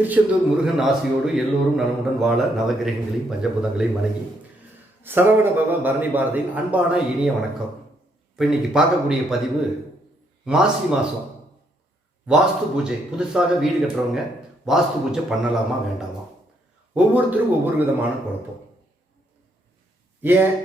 திருச்செந்தூர் முருகன் ஆசியோடு எல்லோரும் நலமுடன் வாழ நவகிரகங்களையும் பஞ்சபூதங்களையும் வணங்கி சரவணபவ பரணி பாரதியின் அன்பான இனிய வணக்கம். இப்போ இன்னைக்கு பார்க்கக்கூடிய பதிவு மாசி மாதம் வாஸ்து பூஜை. புதுசாக வீடு கட்டுறவங்க வாஸ்து பூஜை பண்ணலாமா வேண்டாமா? ஒவ்வொருத்தரும் ஒவ்வொரு விதமான குழப்பம். ஏன்?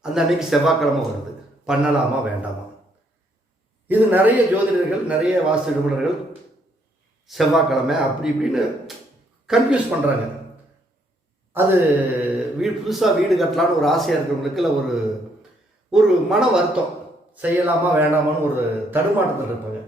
அந்த அன்னைக்கு செவ்வாய்க்கிழமை வருது. பண்ணலாமா வேண்டாமா? இது நிறைய ஜோதிடர்கள் நிறைய வாஸ்து நிபுணர்கள் செவ்வாய்க்கிழமை அப்படி இப்படின்னு கன்ஃபியூஸ் பண்ணுறாங்க அது வீடு புதுசாக வீடு கட்டலான்னு ஒரு ஆசையாக இருக்கிறவங்களுக்கு இல்லை ஒரு ஒரு மன வருத்தம். செய்யலாமா வேண்டாமான்னு ஒரு தடுமாட்டத்தில் இருப்பாங்க.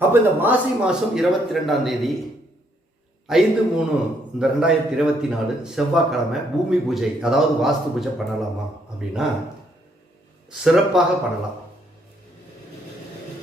அப்போ இந்த மாசி மாதம் இருபத்தி ரெண்டாம் தேதி ஐந்து மூணு இந்த ரெண்டாயிரத்தி இருபத்தி நாலு செவ்வாய்க்கிழமை பூமி பூஜை அதாவது வாஸ்து பூஜை பண்ணலாமா அப்படின்னா சிறப்பாக பண்ணலாம்.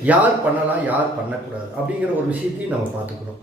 யார் பண்ணலாம் யார் பண்ணக்கூடாது அப்படிங்கிற ஒரு விஷயத்தையும் நம்ம பார்த்துக்கணும்.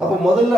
அப்போ முதல்ல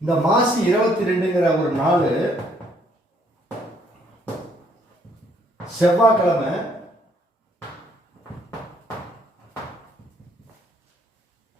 இந்த மாசி இருபத்தி ரெண்டுங்கிற ஒரு நாள் செவ்வாய்க்கிழமை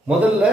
முதல்ல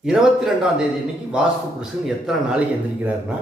இருபத்தி ரெண்டாம் தேதி இன்னைக்கு வாஸ்து புருஷன் எத்தனை நாளைக்கு எந்திரிக்கிறாருன்னா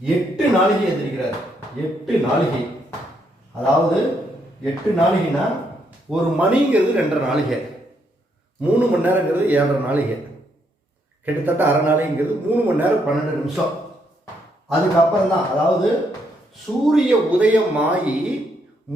எட்டு நாளைக்கு எந்திரிக்கிறார். எட்டு நாளிகை. அதாவது எட்டு நாளிகைனா ஒரு மணிங்கிறது ரெண்டரை நாளிகை. மூணு மணி நேரங்கிறது ஏழரை நாளிகை. கிட்டத்தட்ட அரை நாளைங்கிறது மூணு மணி நேரம் பன்னெண்டு நிமிஷம். அதுக்கப்புறம் தான் அதாவது சூரிய உதயம்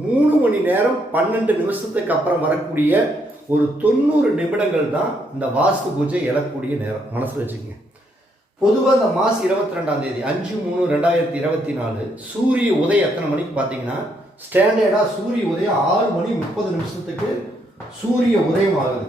மூணு மணி நேரம் பன்னெண்டு நிமிஷத்துக்கு அப்புறம் வரக்கூடிய ஒரு தொண்ணூறு நிமிடங்கள் தான் இந்த வாஸ்து பூஜை எழக்கூடிய நேரம். மனசில் வச்சுக்கோங்க. பொதுவாக இந்த மாதம் இருபத்தி ரெண்டாம் தேதி அஞ்சு மூணு ரெண்டாயிரத்தி இருபத்தி நாலு சூரிய உதயம் எத்தனை மணிக்கு பார்த்தீங்கன்னா ஸ்டாண்டர்டாக சூரிய உதயம் ஆறு மணி முப்பது நிமிஷத்துக்கு சூரிய உதயம் ஆகுது.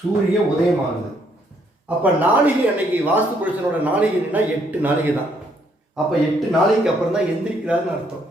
சூரிய உதயம் ஆகுது. அப்போ நாளிகை அன்னைக்கு வாஸ்து புருஷனோட நாளிகைன்னா எட்டு நாளிகை தான். அப்போ எட்டு நாளைக்கு அப்புறம் தான் எந்திரிக்கிறாருன்னு அர்த்தம்.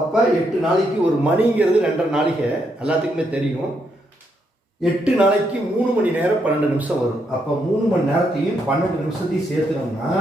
அப்போ எட்டு நாளைக்கு ஒரு மணிங்கிறது ரெண்டரை நாளிகை. எல்லாத்துக்குமே தெரியும். எட்டு நாளைக்கு மூணு மணி நேரம் பன்னெண்டு நிமிஷம் வரும். அப்போ மூணு மணி நேரத்தையும் பன்னெண்டு நிமிஷத்தையும் சேர்த்துனோம்னா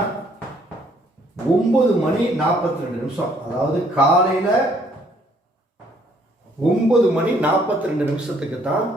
ஒன்பது மணி நாற்பத்தி ரெண்டு நிமிஷம். அதாவது காலையில் ஒன்பது மணி நாற்பத்தி ரெண்டு நிமிஷத்துக்கு தான்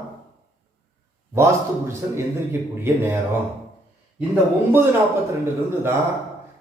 வாஸ்து புருஷன் எந்திரிக்கக்கூடிய நேரம். இந்த ஒன்பது நாற்பத்தி ரெண்டுலேருந்து தான்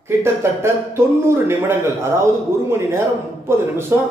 கிட்டத்தட்ட தொண்ணூறு நிமிடங்கள் அதாவது ஒரு மணி நேரம் முப்பது நிமிஷம்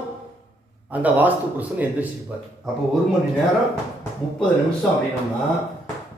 அந்த வாஸ்து புருஷன் எந்திரிச்சிருப்பார். அப்போ ஒரு மணி நேரம் முப்பது நிமிஷம் அப்படின்னோம்னா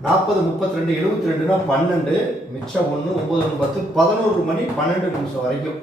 நாற்பது முப்பத்தி ரெண்டு எழுபத்தி ரெண்டுனா பன்னெண்டு மிச்சம் ஒன்று ஒம்பது ஒன்று பத்து பதினோரு மணி பன்னெண்டு நிமிஷம் வரைக்கும்.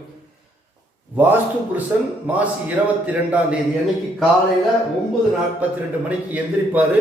வாஸ்து புருஷன் மாசி இருபத்தி ரெண்டாம் தேதி அன்னைக்கு காலையில் ஒன்பது நாற்பத்தி ரெண்டு மணிக்கு எந்திரிப்பார்.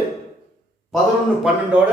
பதினொன்று பன்னெண்டோட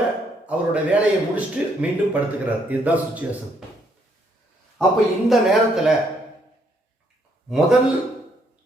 அவரோட வேலையை முடிச்சுட்டு மீண்டும் படுத்துக்கிறார். இதுதான் சுச்சுவேஷன். அப்போ இந்த நேரத்தில் முதல்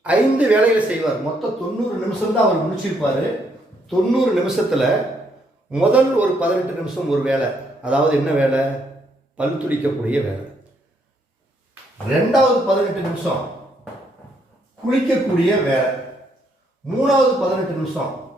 ஐந்து வேலைகளை செய்வார். மொத்தம் தொண்ணூறு நிமிஷம் தான் அவர் முடிச்சிருப்பார். தொண்ணூறு நிமிஷத்தில் முதல் ஒரு பதினெட்டு நிமிஷம் ஒரு வேலை. அதாவது என்ன வேலை? பல் துடிக்கக்கூடிய வேலை. ரெண்டாவது பதினெட்டு நிமிஷம் குளிக்கக்கூடிய வேலை. மூணாவது பதினெட்டு நிமிஷம்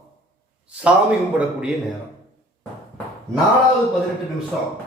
சாமி கும்பிடக்கூடிய நேரம். நாலாவது பதினெட்டு நிமிஷம்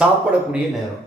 சாப்பிடக்கூடிய நேரம்.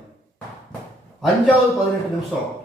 அஞ்சாவது பதினெட்டு நிமிஷம்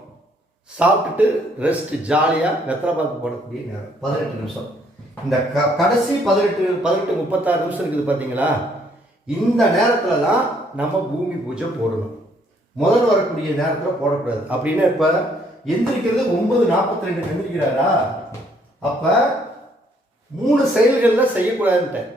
சாப்பிட்டுட்டு ரெஸ்ட் ஜாலியாக வெத்தலை பாக்கு போடக்கூடிய நேரம். பதினெட்டு நிமிஷம். இந்த க கடைசி பதினெட்டு பதினெட்டு முப்பத்தாறு நிமிஷம் இருக்குது பார்த்தீங்களா இந்த நேரத்தில் தான் நம்ம பூமி பூஜை போடணும். முதல் வரக்கூடிய நேரத்தில் போடக்கூடாது. அப்படின்னு இப்போ எந்திரிக்கிறது ஒன்பது நாற்பத்தி ரெண்டு எந்திரிக்கிறாரா? அப்போ மூணு செயல்களில் செய்யக்கூடாதுன்ட்டேன்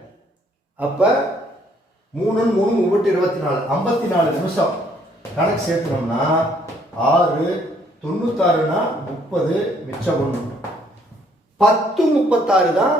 அப்போ மூணு மூணு முப்பத்தி இருபத்தி நாலு ஐம்பத்தி நாலு நிமிஷம் கணக்கு சேர்த்துனோம்னா ஆறு தொண்ணூத்தாறுனா முப்பது மிச்சம் ஒன்று பத்து முப்பத்தாறு தான்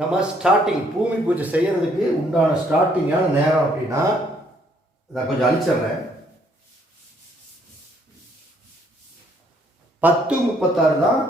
நம்ம ஸ்டார்டிங் பூமி பூஜை செய்யறதுக்கு உண்டான ஸ்டார்டிங்கான நேரம் அப்படின்னா நான் கொஞ்சம் அழிச்சிட்றேன். பத்து முப்பத்தாறு தான்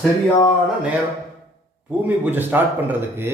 சரியான நேரம். பூமி பூஜை ஸ்டார்ட் பண்ணுறதுக்கு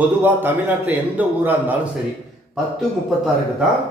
பொதுவாக தமிழ்நாட்டில் எந்த ஊராக இருந்தாலும் சரி பத்து முப்பத்தாறுக்கு தான்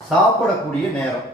சாப்பிடக்கூடிய நேரம்.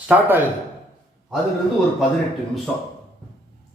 ஸ்டார்ட் ஆகுது. அதுலேருந்து ஒரு பதினெட்டு நிமிஷம்.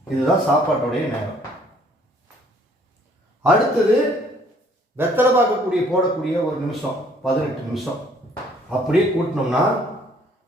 இதுதான் சாப்பாட்டோடைய நேரம். அடுத்தது வெத்தலை பார்க்கக்கூடிய போடக்கூடிய ஒரு நிமிஷம் பதினெட்டு நிமிஷம். அப்படியே கூட்டினோம்னா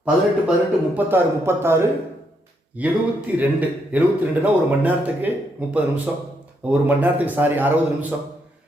பதினெட்டு பதினெட்டு முப்பத்தாறு முப்பத்தாறு எழுபத்தி ரெண்டு எழுபத்தி ரெண்டுனா ஒரு மணி நேரத்துக்கு முப்பது நிமிஷம். ஒரு மணி நேரத்துக்கு சாரி அறுபது நிமிஷம்.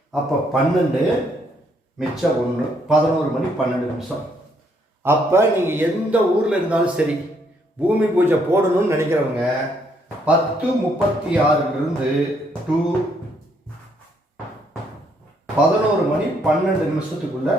அப்போ பன்னெண்டு மிச்சம் ஒன்று பதினோரு மணி பன்னெண்டு நிமிஷம். அப்போ நீங்கள் எந்த ஊரில் இருந்தாலும் சரி பூமி பூஜை போடணும்னு நினைக்கிறவங்க பத்து முப்பத்தி ஆறுலேருந்து டூ பதினோரு மணி பன்னெண்டு நிமிஷத்துக்குள்ள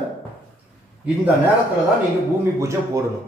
இந்த நேரத்தில் தான் நீங்கள் பூமி பூஜை போடணும்.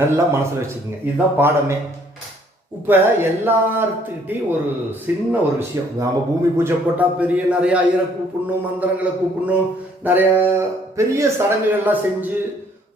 நல்லா மனசில் வச்சுக்கோங்க. இதுதான் பாடமே. இப்போ எல்லாத்துக்கிட்டையும் ஒரு சின்ன ஒரு விஷயம். நாம் பூமி பூஜை போட்டால் பெரிய நிறைய ஐயரை கூப்பிடணும் மந்திரங்களை கூப்பிடணும் நிறைய பெரிய சடங்குகள்லாம் செஞ்சு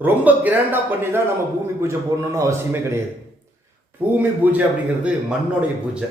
ரொம்ப கிராண்டாக பண்ணி தான் நம்ம பூமி பூஜை போடணும்னு அவசியமே கிடையாது. பூமி பூஜை அப்படிங்கிறது மண்ணோடைய பூஜை.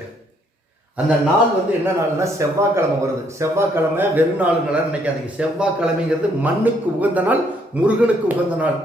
அந்த நாள் வந்து என்ன நாள்னா செவ்வாய்க்கிழமை வருது. செவ்வாய்க்கிழமை வெறும் நாளுங்களா நினைக்காதீங்க. செவ்வாய்க்கிழமைங்கிறது மண்ணுக்கு உகந்த நாள் முருகனுக்கு உகந்த நாள்.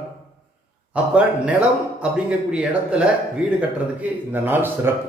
அப்போ நிலம் அப்படிங்கக்கூடிய இடத்துல வீடு கட்டுறதுக்கு இந்த நாள் சிறப்பு.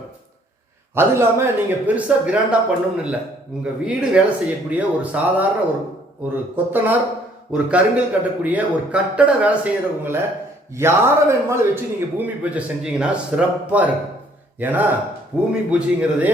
அது இல்லாமல் நீங்கள் பெருசாக கிராண்டாக பண்ணணும்னு இல்லை. உங்கள் வீடு வேலை செய்யக்கூடிய ஒரு சாதாரண ஒரு ஒரு கொத்தனார் கருங்கல் கட்டக்கூடிய ஒரு கட்டட வேலை செய்கிறவங்களை யாரை வேணுமாலும் வச்சு நீங்கள் பூமி பூஜை செஞ்சீங்கன்னா சிறப்பாக இருக்கும். ஏன்னா பூமி பூஜைங்கிறதே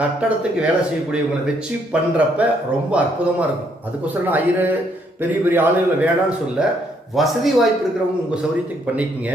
கட்டடத்துக்கு வேலை செய்யக்கூடியவங்களை வச்சு பண்ணுறப்ப ரொம்ப அற்புதமாக இருக்கும். அதுக்கோசரம் நான் ஐயர் பெரிய பெரிய ஆளுகளை வேணான்னு சொல்ல வசதி வாய்ப்பு இருக்கிறவங்க உங்கள் சௌரியத்துக்கு பண்ணிக்கோங்க.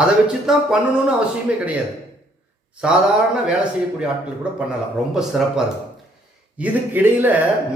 அதை வச்சு தான் பண்ணணும்னு அவசியமே கிடையாது. சாதாரண வேலை செய்யக்கூடிய ஆட்கள் கூட பண்ணலாம். ரொம்ப சிறப்பாக இருக்கும். இதுக்கு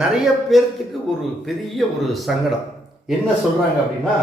நிறைய பேர்த்துக்கு ஒரு பெரிய ஒரு சங்கடம். என்ன சொல்கிறாங்க அப்படின்னா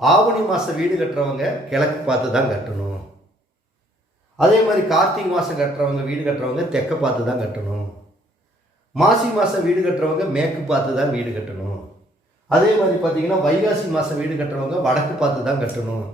ஆவணி மாதம் வீடு கட்டுறவங்க கிழக்கு பார்த்து தான் கட்டணும். அதே மாதிரி கார்த்திகை மாதம் கட்டுறவங்க வீடு கட்டுறவங்க தெற்க பார்த்து தான் கட்டணும். மாசி மாதம் வீடு கட்டுறவங்க மேற்கு பார்த்து தான் வீடு கட்டணும். அதே மாதிரி பார்த்தீங்கன்னா வைகாசி மாதம் வீடு கட்டுறவங்க வடக்கு பார்த்து தான் கட்டணும்.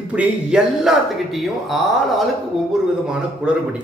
இப்படி எல்லாத்துக்கிட்டேயும் ஆள் ஆளுக்கு ஒவ்வொரு விதமான குளறுபடி.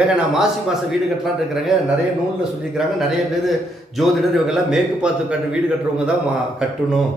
ஏங்க நான் மாசி மாதம் வீடு கட்டலான்ட்டு இருக்கிறேங்க. நிறைய நூலில் சொல்லியிருக்கிறாங்க. நிறைய பேர் ஜோதிடர் இவங்கெல்லாம் மேற்கு பார்த்து கட்டு வீடு கட்டுறவங்க தான் மா கட்டணும்.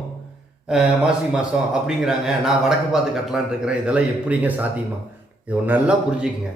மாசி மாதம் அப்படிங்கிறாங்க. நான் வடக்கு பார்த்து கட்டலான்னு இருக்கிறேன். இதெல்லாம் எப்படிங்க சாத்தியமா? இது ஒன்று நல்லா புரிஞ்சுக்குங்க.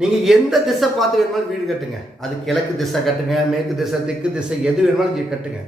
நீங்கள் எந்த திசை பார்த்து வேணுமாலும் வீடு கட்டுங்க. அது கிழக்கு திசை கட்டுங்க மேற்கு திசை தெற்கு திசை எது வேணுமாலும் கட்டுங்க.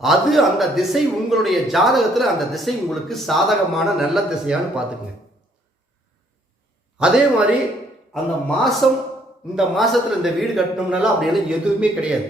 அது அந்த திசை உங்களுடைய ஜாதகத்தில் அந்த திசை உங்களுக்கு சாதகமான நல்ல திசையான்னு பார்த்துக்குங்க. அதே மாதிரி அந்த மாதம் இந்த மாதத்தில் இந்த வீடு கட்டணும்னால அப்படியெல்லாம் எதுவுமே கிடையாது.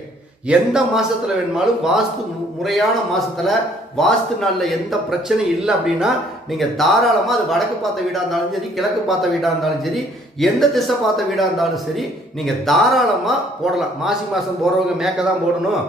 எந்த மாதத்தில் வேணுமாலும் வாஸ்து மு- முறையான மாதத்தில் வாஸ்து நாளில் எந்த பிரச்சனையும் இல்லை அப்படின்னா நீங்கள் தாராளமாக அது வடக்கு பார்த்த வீடாக இருந்தாலும் சரி கிழக்கு பார்த்த வீடாக இருந்தாலும் சரி எந்த திசை பார்த்த வீடாக இருந்தாலும் சரி நீங்கள் தாராளமாக போடலாம். மாசி மாதம் போடுறவங்க மேற்க தான் போடணும்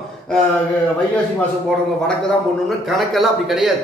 வைகாசி மாதம் போடுறவங்க வடக்கு தான் போடணும்னு கணக்கெல்லாம் அப்படி கிடையாது.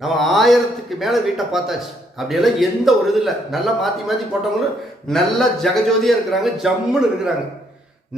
நம்ம ஆயிரத்துக்கு மேலே வீட்டை பார்த்தாச்சு. அப்படியெல்லாம் எந்த ஒரு இது இல்லை. நல்லா மாற்றி மாற்றி போட்டவங்களும் நல்லா ஜெகஜோதியாக இருக்கிறாங்க ஜம்முன்னு இருக்கிறாங்க.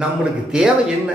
நம்மளுக்கு தேவை என்ன?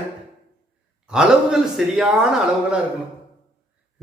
அளவுகள் சரியான அளவுகளாக இருக்கணும்.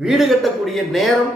வீடு கட்டக்கூடிய நேரம்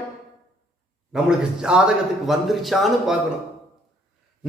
நம்மளுக்கு ஜாதகத்துக்கு வந்துருச்சான்னு பார்க்கணும்.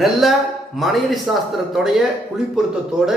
நல்ல மனைவி சாஸ்திரத்தோடைய குளிப்பொருத்தத்தோட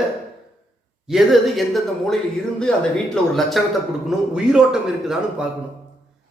எது எது எந்தெந்த மூலையில் இருந்து அந்த வீட்டில் ஒரு லட்சணத்தை கொடுக்கணும் உயிரோட்டம் இருக்குதான்னு பார்க்கணும்.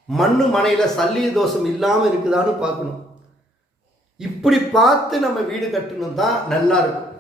மண்ணு மனையில் சல்லி தோஷம் இல்லாமல் இருக்குதான்னு பார்க்கணும். இப்படி பார்த்து நம்ம வீடு கட்டணும் தான் நல்லா இருக்கும்.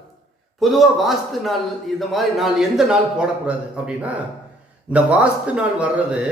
பொதுவாக வாஸ்து நாள் இந்த மாதிரி நாள் எந்த நாள் போடக்கூடாது அப்படின்னா இந்த வாஸ்து நாள் வர்றது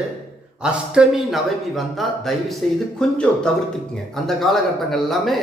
அஷ்டமி நவமி வந்தால் தயவு செய்து கொஞ்சம் தவிர்த்துக்குங்க. அந்த காலகட்டங்கள் எல்லாமே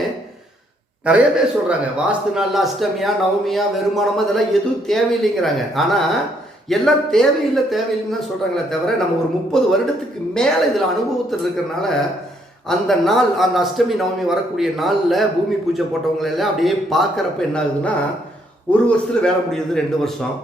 நிறைய பேர் சொல்கிறாங்க வாஸ்து நாளில் அஷ்டமியா நவமியா வெறுமானமா இதெல்லாம் எதுவும் தேவையில்லைங்கிறாங்க. ஆனால் எல்லாம் தேவையில்லை தேவையில்லைன்னு தான் சொல்கிறாங்களே தவிர நம்ம ஒரு முப்பது வருடத்துக்கு மேலே இதில் அனுபவத்தில் இருக்கிறனால அந்த நாள் அந்த அஷ்டமி நவமி வரக்கூடிய நாளில் பூமி பூஜை போட்டவங்களெல்லாம் அப்படியே பார்க்குறப்ப என்ன ஆகுதுன்னா ஒரு வருஷத்தில் வேலை முடியுது ரெண்டு வருஷம்.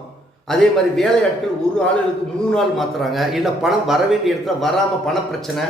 அதே மாதிரி வேலையாட்கள் ஒரு ஆளுகளுக்கு மூணு நாள் மாற்றுறாங்க இல்லை பணம் வர வேண்டிய இடத்துல வராமல் பண பிரச்சனை.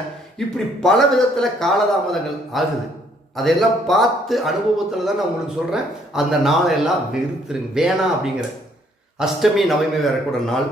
இப்படி பல விதத்தில் காலதாமதங்கள் ஆகுது. அதையெல்லாம் பார்த்து அனுபவத்தில் தான் நான் உங்களுக்கு சொல்கிறேன் அந்த நாளெல்லாம் வெறுத்துருங்க. வேணாம் அப்படிங்கிற. அஷ்டமி நவமி வரக்கூடிய நாள்.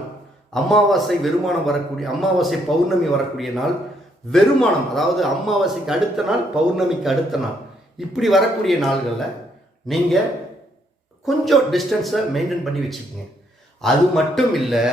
அமாவாசை வெறுமானம் வரக்கூடிய அமாவாசை பௌர்ணமி வரக்கூடிய நாள். வெறுமானம் அதாவது அமாவாசைக்கு அடுத்த நாள் பௌர்ணமிக்கு அடுத்த நாள் இப்படி வரக்கூடிய நாள்களில் நீங்கள் கொஞ்சம் டிஸ்டன்ஸை மெயின்டைன் பண்ணி வச்சுக்கோங்க. அது மட்டும் இல்லை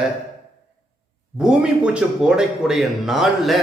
பூமி பூச்சி போடக்கூடிய நாளில்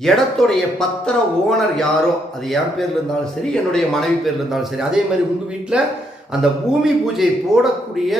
இடத்துடைய பத்திர ஓனர் யாரோ அது என் பேரில் இருந்தாலும் சரி என்னுடைய மனைவி பேரில் இருந்தாலும் சரி அதே மாதிரி உங்கள் வீட்டில் அந்த பூமி பூஜை போடக்கூடிய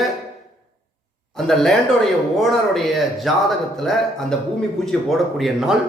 அந்த லேண்டோடைய ஓனருடைய ஜாதகத்தில் அந்த பூமி பூஜையை போடக்கூடிய நாள்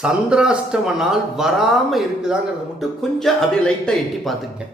சந்திராஷ்டம நாள் வராமல் இருக்குதாங்கிறத மட்டும் கொஞ்சம் அப்படியே லைட்டாக எட்டி பார்த்துக்குங்க.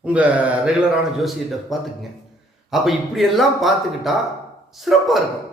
உங்கள் ரெகுலரான ஜோசியத்தை பார்த்துக்குங்க. அப்போ இப்படியெல்லாம் பார்த்துக்கிட்டா சிறப்பாக இருக்கும்.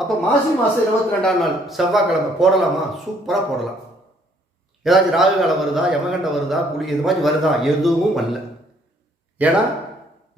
அப்போ மாசி மாதம் இருபத்தி ரெண்டாம் நாள் செவ்வாய்க்கிழமை போடலாமா? சூப்பராக போடலாம். ஏதாச்சும் ராகு காலம் வருதா? யமகண்டம் வருதா? புலி இது மாதிரி வருதா? எதுவும் வரல. ஏன்னா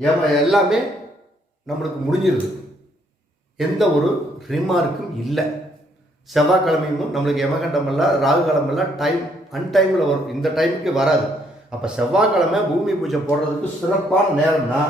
எம எல்லாமே நம்மளுக்கு முடிஞ்சிருது. எந்த ஒரு ரிமார்க்கும் இல்லை. செவ்வாய்க்கிழமையும் நம்மளுக்கு யமகண்டம் எல்லாம் ராகு எல்லாம் டைம் அன்டைமில் வரும். இந்த டைமுக்கு வராது. அப்போ செவ்வாய்க்கிழமை பூமி பூஜை போடுறதுக்கு சிறப்பான நேரம்னா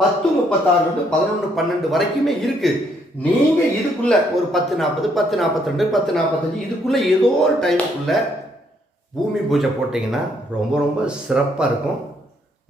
பத்து முப்பத்தாறுலேருந்து பதினொன்று பன்னெண்டு வரைக்குமே இருக்குது நீங்கள் இதுக்குள்ளே ஒரு பத்து நாற்பது பத்து நாற்பத்திரெண்டு பத்து நாற்பத்தஞ்சு இதுக்குள்ளே ஏதோ ஒரு டைமுக்குள்ளே பூமி பூஜை போட்டிங்கன்னா ரொம்ப ரொம்ப சிறப்பாக இருக்கும்.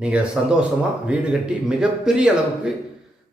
நீங்கள் சந்தோஷமாக வீடு கட்டி மிகப்பெரிய அளவுக்கு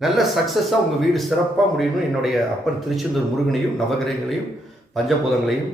நல்ல சக்ஸஸாக உங்கள் வீடு சிறப்பாக முடியணும். என்னுடைய அப்பன் திருச்செந்தூர் முருகனையும் நவகிரகங்களையும் பஞ்சபூதங்களையும்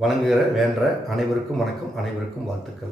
வணங்குகிற வேண்ட அனைவருக்கும் வணக்கம் அனைவருக்கும் வாழ்த்துக்கள்.